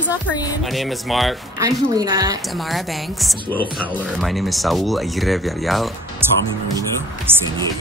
I'm Zephyrin. My name is Mark. I'm Helena. Amara Banks. Will Fowler. My name is Saul Aguirre Villarreal. Tommy Marini, San Diego.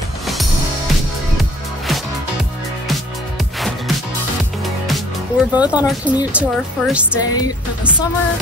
We're both on our commute to our first day for the summer.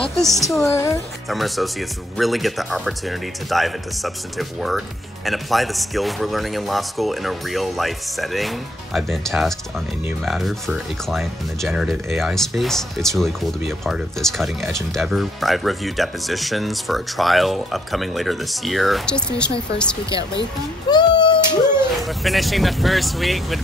Office tour. Summer associates really get the opportunity to dive into substantive work and apply the skills we're learning in law school in a real life setting. I've been tasked on a new matter for a client in the generative AI space. It's really cool to be a part of this cutting edge endeavor. I've reviewed depositions for a trial upcoming later this year. Just finished my first week at Latham. We're finishing the first week with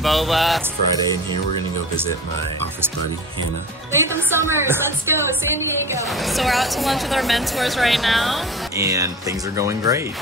Boba. It's Friday, and here we're gonna go visit my office buddy, Hannah. Latham Summers, let's go, San Diego. So we're out to lunch with our mentors right now. And things are going great.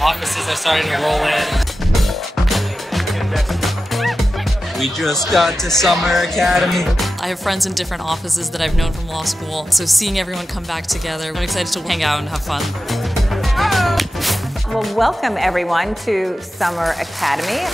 Offices are starting to roll in. We just got to Summer Academy. I have friends in different offices that I've known from law school, so seeing everyone come back together, I'm excited to hang out and have fun. Well, welcome everyone to Summer Academy.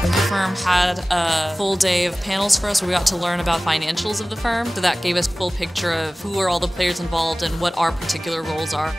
The firm had a full day of panels for us where we got to learn about financials of the firm. So that gave us a full picture of who are all the players involved and what our particular roles are.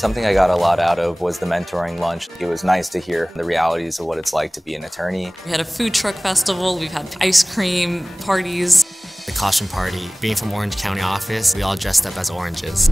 Something I got a lot out of was the mentoring lunch. It was nice to hear the realities of what it's like to be an attorney. We had a food truck festival, we've had ice cream parties. The costume party. Being from Orange County office, we all dressed up as oranges.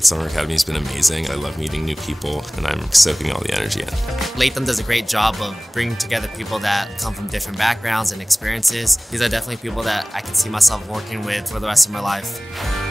Summer Academy has been amazing. I love meeting new people, and I'm soaking all the energy in. Latham does a great job of bringing together people that come from different backgrounds and experiences. These are definitely people that I can see myself working with for the rest of my life.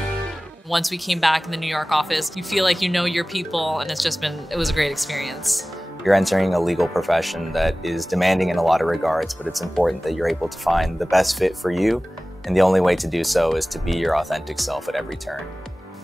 Once we came back in the New York office, you feel like you know your people, and it's just been, it was a great experience. You're entering a legal profession that is demanding in a lot of regards, but it's important that you're able to find the best fit for you, and the only way to do so is to be your authentic self at every turn.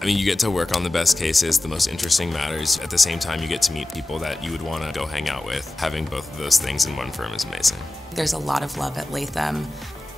I mean, you get to work on the best cases, the most interesting matters. At the same time, you get to meet people that you would want to go hang out with. Having both of those things in one firm is amazing. There's a lot of love at Latham.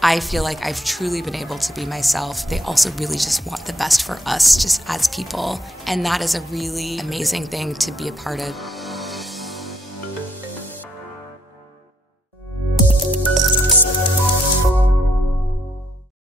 I feel like I've truly been able to be myself. They also really just want the best for us just as people. And that is a really amazing thing to be a part of.